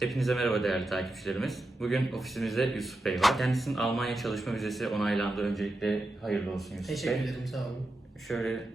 Hepinize merhaba değerli takipçilerimiz. Bugün ofisimizde Yusuf Bey var. Kendisinin Almanya çalışma vizesi onaylandı. Öncelikle hayırlı olsun Yusuf Teşekkür Bey. ederim sağ olun. Şöyle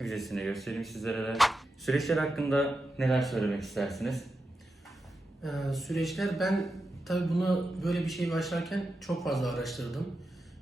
vizesini göstereyim sizlere de. Süreçler hakkında neler söylemek istersiniz? Ee, süreçler ben tabii bunu böyle bir şey başlarken çok fazla araştırdım.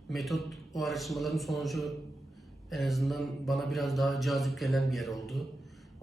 Metot o araştırmaların sonucu en azından bana biraz daha cazip gelen bir yer oldu.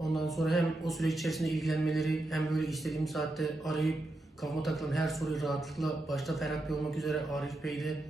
Ondan sonra hem o süreç içerisinde ilgilenmeleri hem böyle istediğim saatte arayıp kafama takılan her soruyu rahatlıkla başta Ferhat Bey olmak üzere Arif Bey de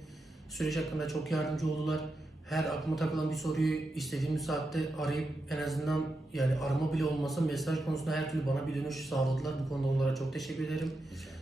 süreç hakkında çok yardımcı oldular. Her aklıma takılan bir soruyu istediğim saatte arayıp en azından yani arama bile olmasa mesaj konusunda her türlü bana bir dönüş sağladılar. Bu konuda onlara çok teşekkür ederim.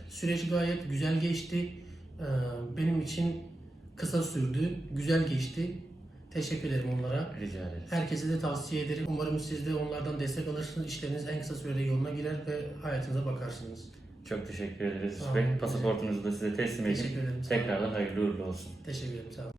Süreç gayet güzel geçti. Ee, Benim için kısa sürdü, güzel geçti. Teşekkür ederim onlara. Rica ederiz. Herkese de tavsiye ederim. Umarım siz de onlardan destek alırsınız. İşleriniz en kısa sürede yoluna girer ve hayatınıza bakarsınız. Çok teşekkür ederiz olun. Pasaportunuzu da size teslim edeyim. Teşekkür ederim. Tekrardan hayırlı uğurlu olsun. Teşekkür ederim. Sağ olun.